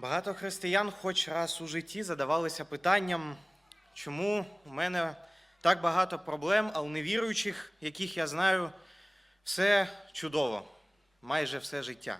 Багато християн хоч раз у житті задавалися питанням, чому у мене так багато проблем, а у невіруючих, яких я знаю, все чудово, майже все життя.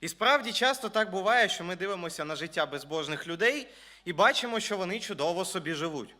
І справді часто так буває, що ми дивимося на життя безбожних людей і бачимо, що вони чудово собі живуть.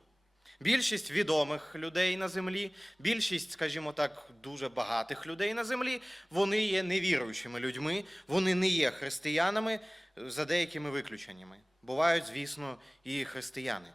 Більшість відомих людей на землі, більшість, скажімо так, дуже багатих людей на землі, вони є невіруючими людьми, вони не є християнами за деякими виключеннями. Бувають, звісно, і християни.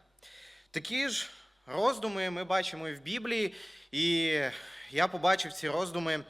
Такі ж роздуми ми бачимо і в Біблії, і я побачив ці роздуми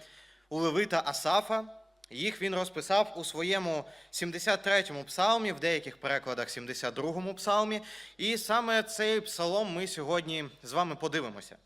у Левита Асафа. Їх він розписав у своєму 73-му псалмі, в деяких перекладах 72-му псалмі. І саме цей псалом ми сьогодні з вами подивимося.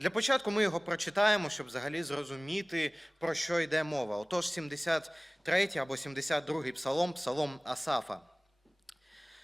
Для початку ми його прочитаємо, щоб взагалі зрозуміти, про що йде мова. Отож, 73 або 72-й псалом, псалом Асафа.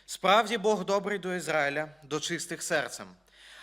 Справді Бог добрий до Ізраїля, до чистих серцем.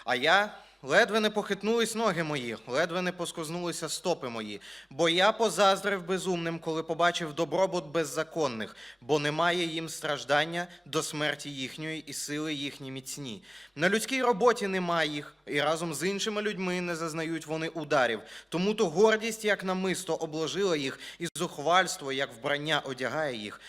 А я ледве не похитнулись ноги мої, ледве не поскознулися стопи мої, бо я позаздрив безумним, коли побачив добробут беззаконних, бо немає їм страждання до смерті їхньої і сили їхні міцні. На людській роботі немає їх, і разом з іншими людьми не зазнають вони ударів. Тому то гордість, як намисто, обложила їх, і зухвальство, як вбрання одягає їх.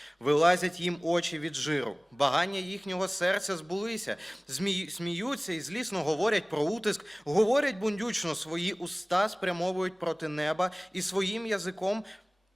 Вилазять їм очі від жиру. Багання їхнього серця збулися, сміються і злісно говорять про утиск, говорять бундючно, свої уста спрямовують проти неба і своїм язиком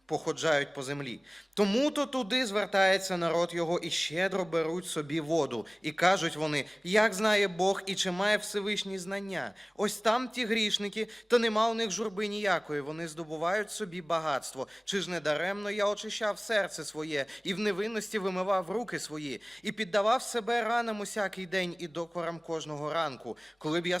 походжають по землі. Тому то туди звертається народ його і щедро беруть собі воду. І кажуть вони, як знає Бог і чи має Всевишній знання. Ось там ті грішники, та нема у них журби ніякої. Вони здобувають собі багатство. Чи ж не даремно я очищав серце своє і в невинності вимивав руки свої, і піддавав себе ранам усякий день і докорам кожного ранку. Коли б я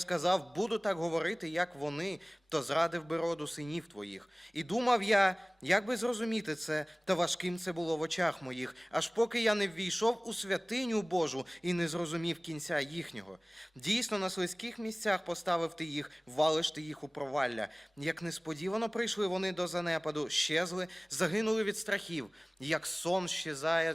сказав, буду так говорити, як вони, то зрадив би роду синів твоїх. І думав я, як би зрозуміти це, та важким це було в очах моїх, аж поки я не ввійшов у святиню Божу і не зрозумів кінця їхнього. Дійсно, на слизьких місцях поставив ти їх, валиш ти їх у провалля. Як несподівано прийшли вони до занепаду, щезли, загинули від страхів. Як сон щезає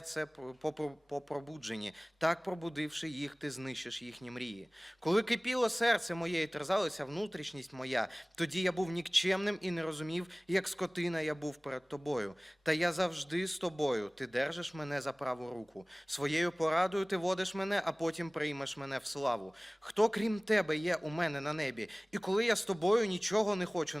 це по, пробудженні, так пробудивши їх, ти знищиш їхні мрії. Коли кипіло серце моє і терзалася внутрішність моя, тоді я був нікчемним і не розумів, як скотина я був перед тобою. Та я завжди з тобою. Ти держиш мене за праву руку. Своєю порадою ти водиш мене, а потім приймеш мене в славу. Хто крім тебе є у мене на небі? І коли я з тобою нічого не хочу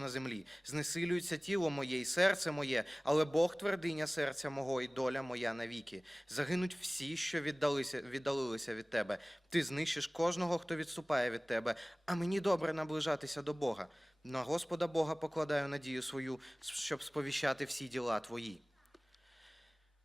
на землі, знесилюється тіло моє і серце моє, але Бог твердиня серця мого і доля моя навіки. Загинуть всі, що віддалися, віддалилися від тебе. Ти знищиш кожного, хто відступає від тебе, а мені добре наближатися до Бога. На Господа Бога покладаю надію свою, щоб сповіщати всі діла твої.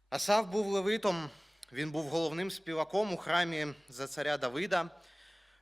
Асав був левитом, він був головним співаком у храмі за царя Давида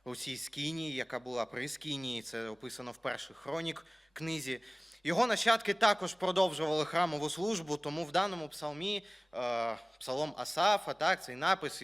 у цій скінії, яка була при скінії, це описано в перших хронік книзі. Його нащадки також продовжували храмову службу, тому в даному псалмі, е, псалом Асафа, так, цей напис,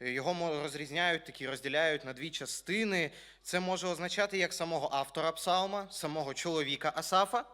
його розрізняють такі, розділяють на дві частини. Це може означати як самого автора псалма, самого чоловіка Асафа,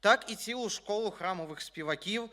так і цілу школу храмових співаків.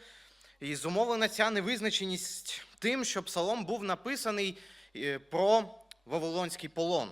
І зумовлена ця невизначеність тим, що псалом був написаний е, про Вавилонський полон.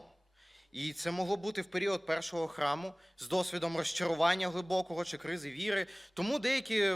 І це могло бути в період першого храму з досвідом розчарування глибокого чи кризи віри. Тому деякі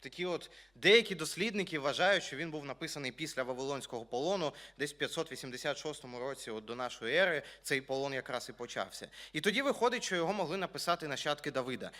такі от деякі дослідники вважають, що він був написаний після Вавилонського полону, десь в 586 році от до нашої ери цей полон якраз і почався. І тоді виходить, що його могли написати нащадки Давида.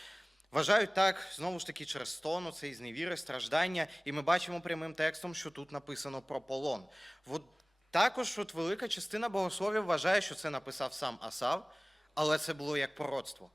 Вважають так, знову ж таки, через стону, це із невіри, страждання, і ми бачимо прямим текстом, що тут написано про полон. От також от велика частина богословів вважає, що це написав сам Асав, але це було як пророцтво.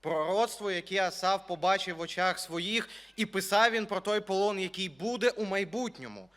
Пророцтво, яке Асав побачив в очах своїх, і писав він про той полон, який буде у майбутньому.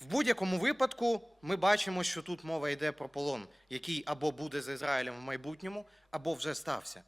В будь-якому випадку ми бачимо, що тут мова йде про полон, який або буде з Ізраїлем в майбутньому, або вже стався.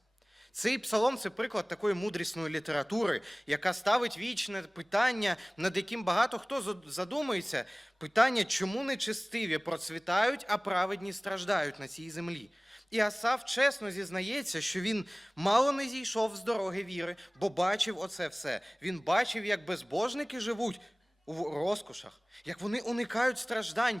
Цей псалом це приклад такої мудрісної літератури, яка ставить вічне питання, над яким багато хто задумується. Питання, чому нечестиві процвітають, а праведні страждають на цій землі. І Асав чесно зізнається, що він мало не зійшов з дороги віри, бо бачив оце все. Він бачив, як безбожники живуть у розкошах, як вони уникають страждань,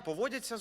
поводяться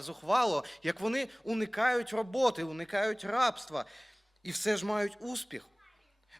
зухвало, як вони уникають роботи, уникають рабства і все ж мають успіх.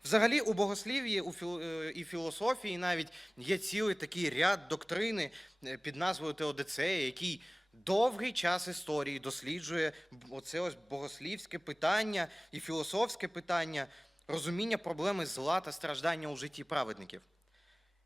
Взагалі, у богослів'ї е, і філософії навіть є цілий такий ряд доктрини е, під назвою Теодицея, який довгий час історії досліджує оце ось богослівське питання і філософське питання розуміння проблеми зла та страждання у житті праведників.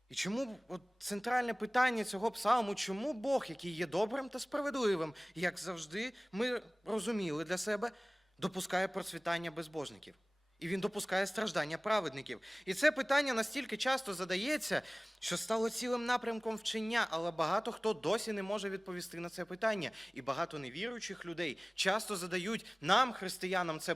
І чому от центральне питання цього псалму, чому Бог, який є добрим та справедливим, як завжди ми розуміли для себе, допускає процвітання безбожників? І він допускає страждання праведників. І це питання настільки часто задається, що стало цілим напрямком вчення, але багато хто досі не може відповісти на це питання. І багато невіруючих людей часто задають нам, християнам, це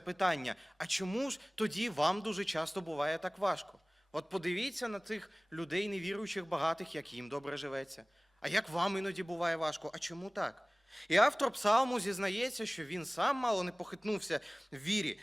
питання. А чому ж тоді вам дуже часто буває так важко? От подивіться на тих людей, невіруючих багатих, як їм добре живеться. А як вам іноді буває важко? А чому так? І автор псалму зізнається, що він сам мало не похитнувся в вірі.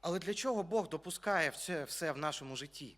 Але для чого Бог допускає все, все в нашому житті?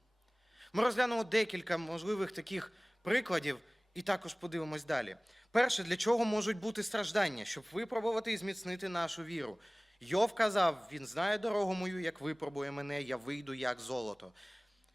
Ми розглянемо декілька можливих таких прикладів і також подивимось далі. Перше, для чого можуть бути страждання, щоб випробувати і зміцнити нашу віру. Йов казав, він знає дорогу мою, як випробує мене, я вийду як золото.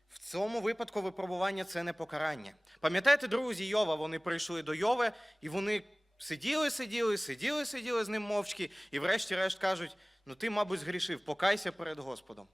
В цьому випадку випробування це не покарання. Пам'ятаєте, друзі Йова, вони прийшли до Йове, і вони сиділи, сиділи, сиділи, сиділи з ним мовчки, і врешті-решт кажуть: ну ти, мабуть, згрішив, покайся перед Господом.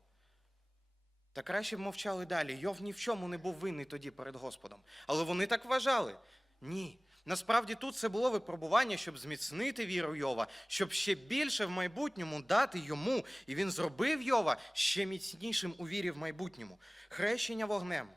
Та краще б мовчали далі. Йов ні в чому не був винний тоді перед Господом. Але вони так вважали. Ні. Насправді тут це було випробування, щоб зміцнити віру Йова, щоб ще більше в майбутньому дати йому. І він зробив Йова ще міцнішим у вірі в майбутньому. Хрещення вогнем,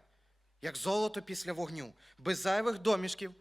як золото після вогню, без зайвих домішків,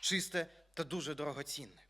чисте та дуже дорогоцінне.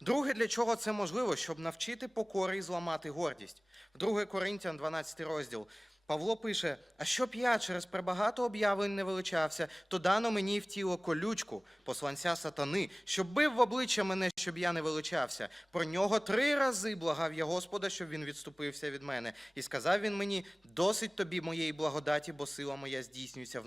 Друге, для чого це можливо, щоб навчити покори і зламати гордість. В 2 Коринтян, 12 розділ. Павло пише: А щоб я через пребагато об'явлень не величався, то дано мені в тіло колючку, посланця сатани, щоб бив в обличчя мене, щоб я не величався. Про нього три рази благав я Господа, щоб він відступився від мене. І сказав він мені: досить тобі моєї благодаті, бо сила моя здійснюється в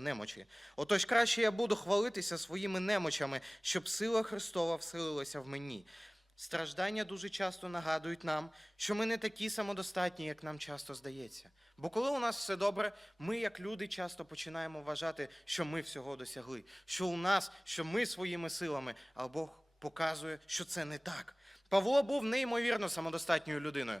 немочі. Отож краще я буду хвалитися своїми немочами, щоб сила Христова вселилася в мені. Страждання дуже часто нагадують нам, що ми не такі самодостатні, як нам часто здається. Бо коли у нас все добре, ми, як люди, часто починаємо вважати, що ми всього досягли, що у нас, що ми своїми силами, а Бог показує, що це не так. Павло був неймовірно самодостатньою людиною.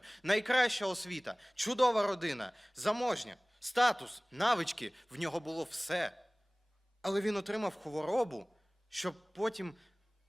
Найкраща освіта, чудова родина, заможня, статус, навички в нього було все. Але він отримав хворобу, щоб потім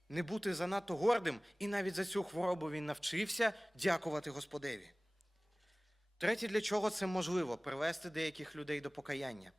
не бути занадто гордим, і навіть за цю хворобу він навчився дякувати Господеві. Третє, для чого це можливо привести деяких людей до покаяння.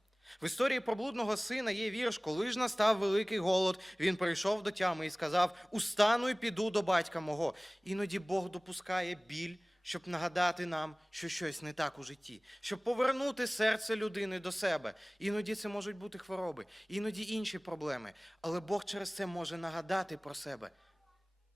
В історії про блудного сина є вірш, коли ж настав великий голод, він прийшов до тями і сказав: Устану і піду до батька мого. Іноді Бог допускає біль, щоб нагадати нам, що щось не так у житті, щоб повернути серце людини до себе. Іноді це можуть бути хвороби, іноді інші проблеми. Але Бог через це може нагадати про себе.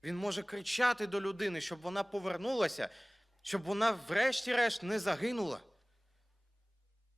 Він може кричати до людини, щоб вона повернулася, щоб вона, врешті-решт, не загинула.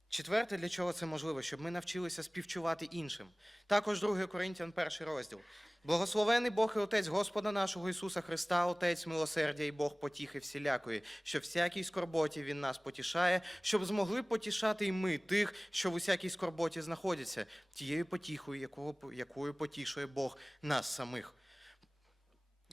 Четверте, для чого це можливо, щоб ми навчилися співчувати іншим. Також 2 Коринтян, перший розділ. Благословений Бог і Отець Господа нашого Ісуса Христа, Отець милосердя і Бог потіхи всілякої, що всякій скорботі Він нас потішає, щоб змогли потішати й ми тих, що в усякій скорботі знаходяться, тією потіхою, якого, якою потішує Бог нас самих.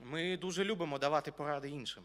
Ми дуже любимо давати поради іншим.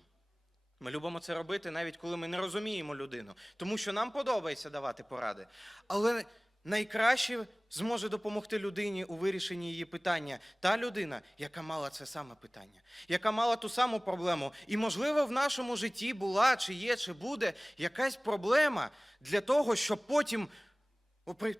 Ми любимо це робити, навіть коли ми не розуміємо людину, тому що нам подобається давати поради. Але найкраще зможе допомогти людині у вирішенні її питання та людина, яка мала це саме питання, яка мала ту саму проблему. І, можливо, в нашому житті була, чи є, чи буде якась проблема для того, щоб потім,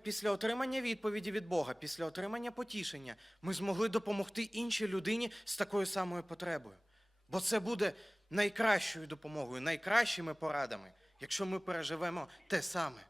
після отримання відповіді від Бога, після отримання потішення, ми змогли допомогти іншій людині з такою самою потребою. Бо це буде найкращою допомогою, найкращими порадами, якщо ми переживемо те саме.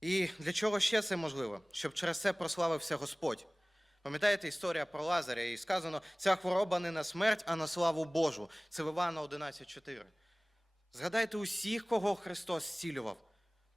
І для чого ще це можливо? Щоб через це прославився Господь. Пам'ятаєте історія про Лазаря? І сказано, ця хвороба не на смерть, а на славу Божу. Це в Івана 11.4. Згадайте усіх, кого Христос зцілював.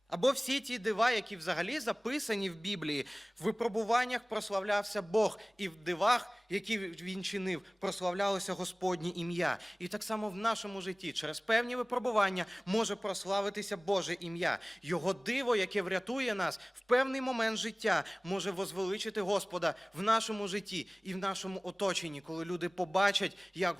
Або всі ті дива, які взагалі записані в Біблії, в випробуваннях прославлявся Бог, і в дивах, які він чинив, прославлялося Господнє ім'я. І так само в нашому житті через певні випробування може прославитися Боже ім'я. Його диво, яке врятує нас в певний момент життя, може возвеличити Господа в нашому житті і в нашому оточенні, коли люди побачать, як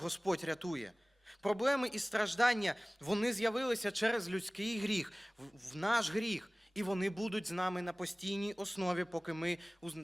Господь рятує. Проблеми і страждання вони з'явилися через людський гріх, в- наш гріх, і вони будуть з нами на постійній основі, поки ми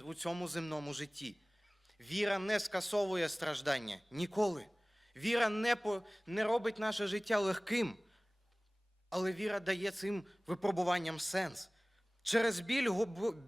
у цьому земному житті. Віра не скасовує страждання ніколи. Віра не, по, не робить наше життя легким, але віра дає цим випробуванням сенс. Через біль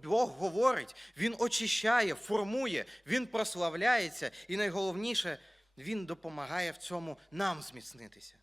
Бог говорить, Він очищає, формує, Він прославляється, і найголовніше, Він допомагає в цьому нам зміцнитися.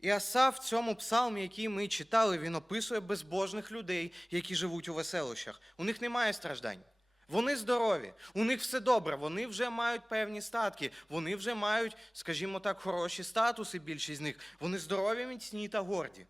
І Асав в цьому псалмі, який ми читали, він описує безбожних людей, які живуть у веселощах. У них немає страждань. Вони здорові, у них все добре, вони вже мають певні статки, вони вже мають, скажімо так, хороші статуси, більшість з них. Вони здорові, міцні та горді.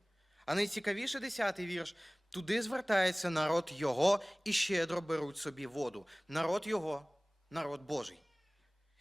А найцікавіше десятий вірш. Туди звертається народ його і щедро беруть собі воду. Народ його, народ Божий.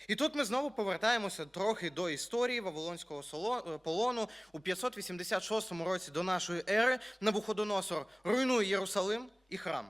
І тут ми знову повертаємося трохи до історії Вавилонського е, полону. У 586 році до нашої ери Навуходоносор руйнує Єрусалим і храм.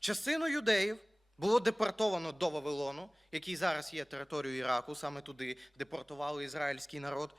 Частину юдеїв було депортовано до Вавилону, який зараз є територією Іраку, саме туди депортували ізраїльський народ.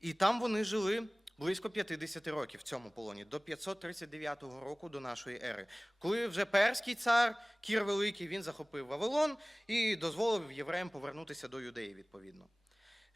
І там вони жили близько 50 років в цьому полоні, до 539 року до нашої ери. Коли вже перський цар Кір Великий він захопив Вавилон і дозволив євреям повернутися до юдеї, відповідно.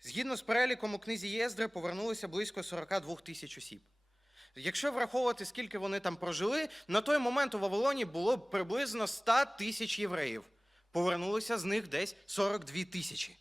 Згідно з переліком у книзі Єздри повернулося близько 42 тисяч осіб. Якщо враховувати, скільки вони там прожили, на той момент у Вавилоні було приблизно 100 тисяч євреїв. Повернулося з них десь 42 тисячі.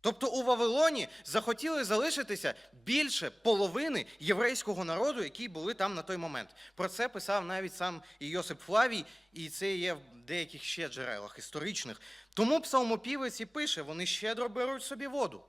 Тобто у Вавилоні захотіли залишитися більше половини єврейського народу, які були там на той момент. Про це писав навіть сам Йосип Флавій, і це є в деяких ще джерелах історичних. Тому псалмопівець і пише: вони щедро беруть собі воду.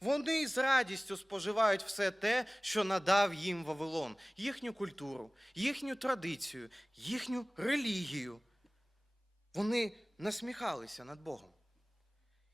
Вони з радістю споживають все те, що надав їм Вавилон, їхню культуру, їхню традицію, їхню релігію. Вони насміхалися над Богом.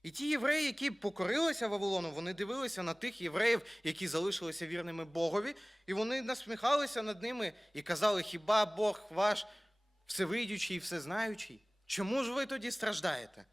І ті євреї, які покорилися Вавилону, вони дивилися на тих євреїв, які залишилися вірними Богові, і вони насміхалися над ними і казали: хіба Бог ваш всевидючий і всезнаючий? Чому ж ви тоді страждаєте?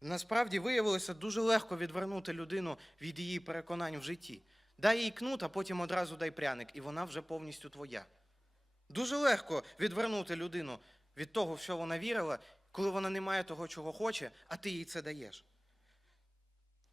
Насправді виявилося дуже легко відвернути людину від її переконань в житті. Дай їй кнут, а потім одразу дай пряник, і вона вже повністю твоя. Дуже легко відвернути людину від того, в що вона вірила, коли вона не має того, чого хоче, а ти їй це даєш.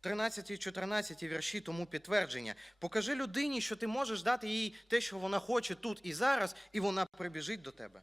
13 і 14 вірші тому підтвердження. Покажи людині, що ти можеш дати їй те, що вона хоче тут і зараз, і вона прибіжить до тебе.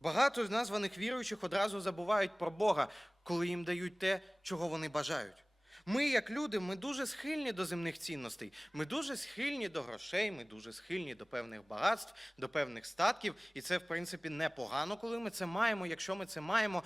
Багато з названих віруючих одразу забувають про Бога, коли їм дають те, чого вони бажають. Ми, як люди, ми дуже схильні до земних цінностей, ми дуже схильні до грошей, ми дуже схильні до певних багатств, до певних статків. І це, в принципі, непогано, коли ми це маємо, якщо ми це маємо,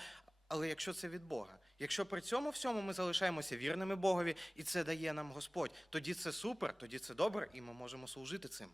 але якщо це від Бога. Якщо при цьому всьому ми залишаємося вірними Богові, і це дає нам Господь, тоді це супер, тоді це добре, і ми можемо служити цим.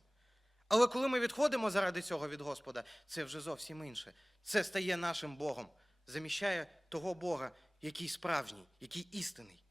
Але коли ми відходимо заради цього від Господа, це вже зовсім інше. Це стає нашим Богом, заміщає того Бога, який справжній, який істинний.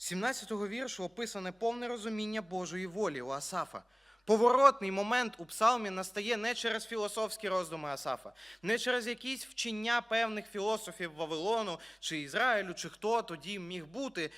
17-го віршу описане повне розуміння Божої волі у Асафа. Поворотний момент у псалмі настає не через філософські роздуми Асафа, не через якісь вчення певних філософів Вавилону чи Ізраїлю, чи хто тоді міг бути,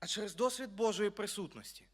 а через досвід Божої присутності.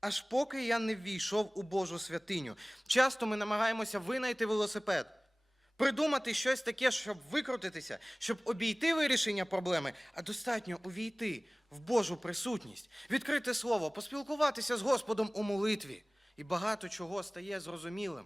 Аж поки я не ввійшов у Божу святиню. Часто ми намагаємося винайти велосипед, придумати щось таке, щоб викрутитися, щоб обійти вирішення проблеми, а достатньо увійти в Божу присутність, відкрити слово, поспілкуватися з Господом у молитві. І багато чого стає зрозумілим.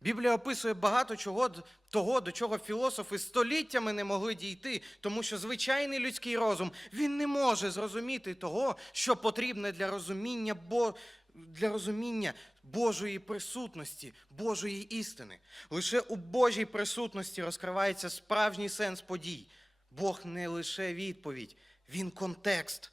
Біблія описує багато чого того, до чого філософи століттями не могли дійти, тому що звичайний людський розум він не може зрозуміти того, що потрібне для розуміння, Бо... для розуміння Божої присутності, Божої істини. Лише у Божій присутності розкривається справжній сенс подій. Бог не лише відповідь, він контекст,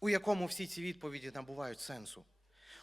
у якому всі ці відповіді набувають сенсу.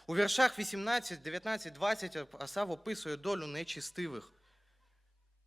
У віршах 18, 19, 20 Асав описує долю нечистивих.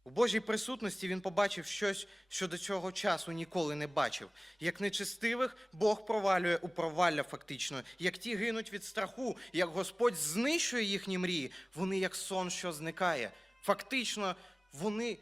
У Божій присутності він побачив щось, що до цього часу ніколи не бачив. Як нечистивих Бог провалює у провалля фактично, як ті гинуть від страху, як Господь знищує їхні мрії, вони як сон, що зникає. Фактично, вони,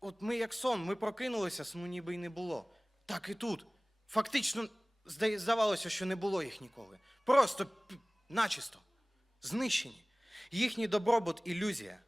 от ми як сон, ми прокинулися, сну ніби й не було. Так і тут. Фактично, здавалося, що не було їх ніколи. Просто начисто. Знищені. Їхній добробут ілюзія.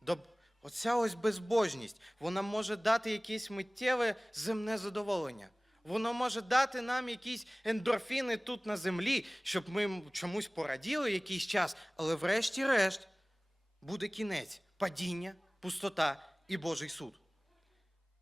Доб... Оця ось безбожність, вона може дати якесь миттєве земне задоволення. Воно може дати нам якісь ендорфіни тут на землі, щоб ми чомусь пораділи якийсь час, але врешті-решт буде кінець падіння, пустота і Божий суд.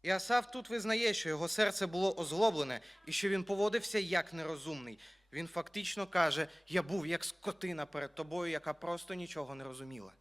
І Асав тут визнає, що його серце було озлоблене і що він поводився як нерозумний. Він фактично каже: Я був як скотина перед тобою, яка просто нічого не розуміла.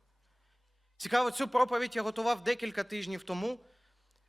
Цікаво, цю проповідь я готував декілька тижнів тому.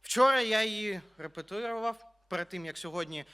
Вчора я її репетирував перед тим, як сьогодні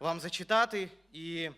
вам зачитати. І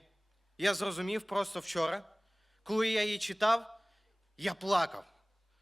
я зрозумів просто вчора, коли я її читав, я плакав.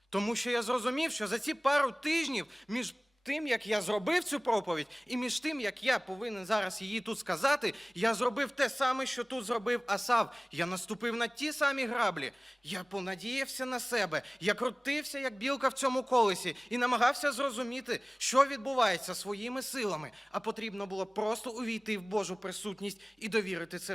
Тому що я зрозумів, що за ці пару тижнів між тим, як я зробив цю проповідь, і між тим, як я повинен зараз її тут сказати, я зробив те саме, що тут зробив Асав. Я наступив на ті самі граблі. Я понадіявся на себе. Я крутився, як білка в цьому колесі, і намагався зрозуміти, що відбувається своїми силами. А потрібно було просто увійти в Божу присутність і довірити це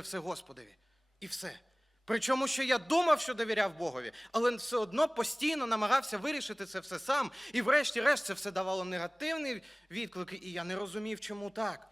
все Господові. І все. Причому, що я думав, що довіряв Богові, але все одно постійно намагався вирішити це все сам. І врешті-решт це все давало негативні відклики, і я не розумів, чому так.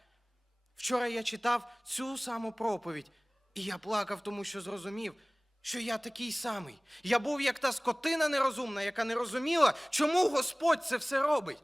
Вчора я читав цю саму проповідь, і я плакав, тому що зрозумів, що я такий самий. Я був як та скотина нерозумна, яка не розуміла, чому Господь це все робить.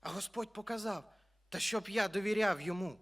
А Господь показав, та щоб я довіряв йому,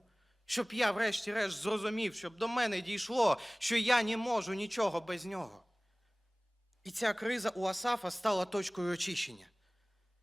щоб я, врешті-решт, зрозумів, щоб до мене дійшло, що я не можу нічого без нього. І ця криза у Асафа стала точкою очищення.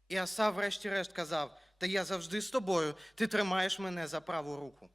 І Асаф, врешті-решт, казав: Та я завжди з тобою, ти тримаєш мене за праву руку.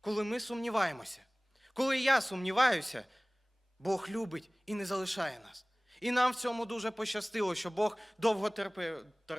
Коли ми сумніваємося, коли я сумніваюся, Бог любить і не залишає нас. І нам в цьому дуже пощастило, що Бог довго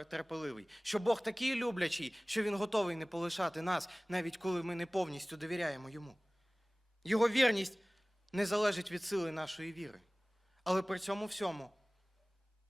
терпеливий, що Бог такий люблячий, що Він готовий не полишати нас, навіть коли ми не повністю довіряємо Йому. Його вірність не залежить від сили нашої віри. Але при цьому всьому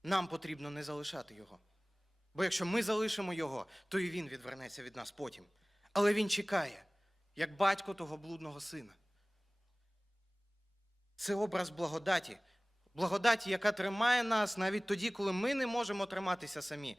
нам потрібно не залишати Його. Бо якщо ми залишимо Його, то і Він відвернеться від нас потім. Але Він чекає, як батько того блудного сина. Це образ благодаті. Благодаті, яка тримає нас навіть тоді, коли ми не можемо триматися самі.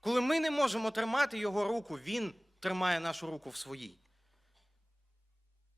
Коли ми не можемо тримати Його руку, Він тримає нашу руку в своїй.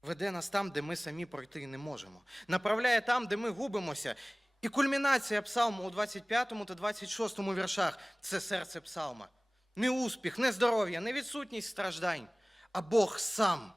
Веде нас там, де ми самі пройти не можемо. Направляє там, де ми губимося. І кульмінація псалму у 25 та 26 віршах це серце псалма. Не успіх, не здоров'я, не відсутність страждань, а Бог сам.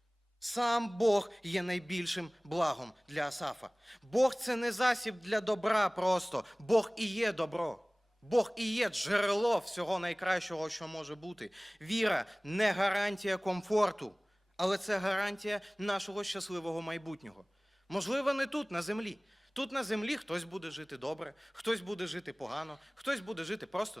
Сам Бог є найбільшим благом для Асафа. Бог це не засіб для добра просто. Бог і є добро. Бог і є джерело всього найкращого, що може бути. Віра не гарантія комфорту, але це гарантія нашого щасливого майбутнього. Можливо, не тут, на землі. Тут на землі хтось буде жити добре, хтось буде жити погано, хтось буде жити просто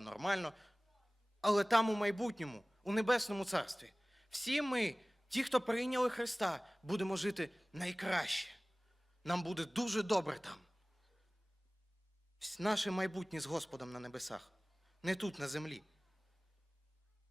нормально. Але там у майбутньому, у небесному царстві, всі ми, ті, хто прийняли Христа, будемо жити найкраще. Нам буде дуже добре там. Наше майбутнє з Господом на небесах, не тут, на землі.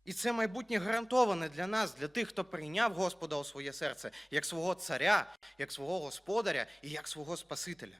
І це майбутнє гарантоване для нас, для тих, хто прийняв Господа у своє серце, як свого царя, як свого господаря і як свого Спасителя.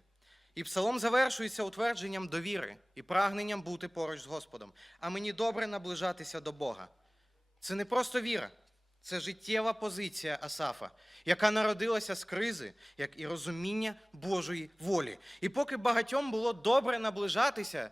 І псалом завершується утвердженням довіри і прагненням бути поруч з Господом. А мені добре наближатися до Бога. Це не просто віра, це життєва позиція Асафа, яка народилася з кризи, як і розуміння Божої волі. І поки багатьом було добре наближатися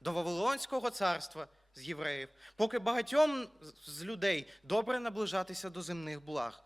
до Вавилонського царства з євреїв, поки багатьом з людей добре наближатися до земних благ,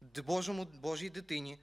Божому, Божій дитині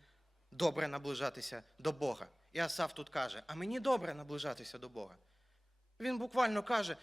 добре наближатися до Бога. І Асаф тут каже: а мені добре наближатися до Бога. Він буквально каже: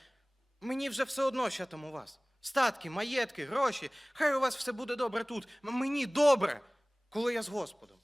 мені вже все одно, що там у вас. Статки, маєтки, гроші, хай у вас все буде добре тут. Мені добре, коли я з Господом.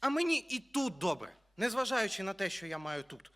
А мені і тут добре. незважаючи на те, що я маю тут.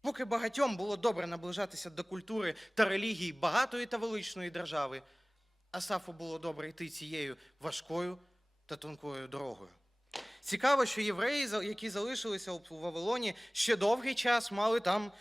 Поки багатьом було добре наближатися до культури та релігії багатої та величної держави, Асафу було добре йти цією важкою та тонкою дорогою. Цікаво, що євреї, які залишилися у Вавилоні, ще довгий час мали там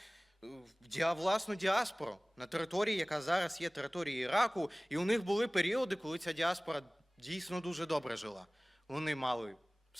власну діаспору на території, яка зараз є територією Іраку, і у них були періоди, коли ця діаспора дійсно дуже добре жила. Вони мали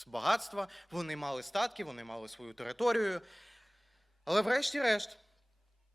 багатства, вони мали статки, вони мали свою територію. Але врешті-решт,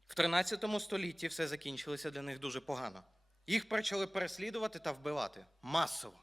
в 13 столітті все закінчилося для них дуже погано. Їх почали переслідувати та вбивати масово.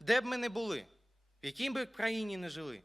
Де б ми не були, в якій би країні не жили,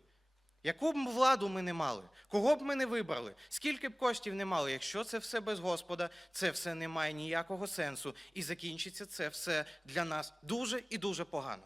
яку б владу ми не мали, кого б ми не вибрали, скільки б коштів не мали, якщо це все без Господа, це все не має ніякого сенсу, і закінчиться це все для нас дуже і дуже погано.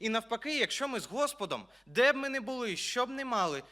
І навпаки, якщо ми з Господом, де б ми не були, що б не мали,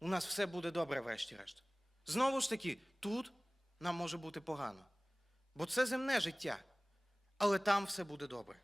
у нас все буде добре, врешті-решт. Знову ж таки, тут нам може бути погано. Бо це земне життя, але там все буде добре.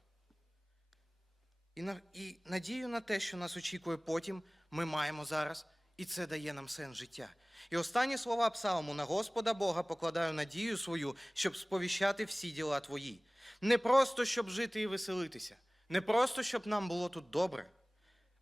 І, на, і надію на те, що нас очікує потім, ми маємо зараз, і це дає нам сенс життя. І останні слова псалму на Господа Бога покладаю надію свою, щоб сповіщати всі діла твої. Не просто щоб жити і веселитися, не просто щоб нам було тут добре,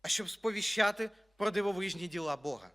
а щоб сповіщати про дивовижні діла Бога.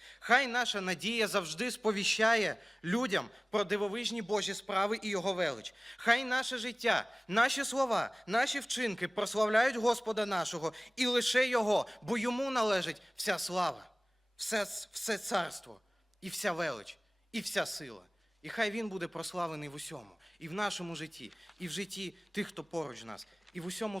Хай наша надія завжди сповіщає людям про дивовижні Божі справи і Його велич. Хай наше життя, наші слова, наші вчинки прославляють Господа нашого і лише Його, бо йому належить вся слава, все, все царство, і вся велич, і вся сила. І хай Він буде прославлений в усьому, і в нашому житті, і в житті тих, хто поруч нас, і в усьому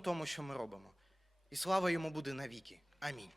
тому, що ми робимо. І слава йому буде навіки. Амінь.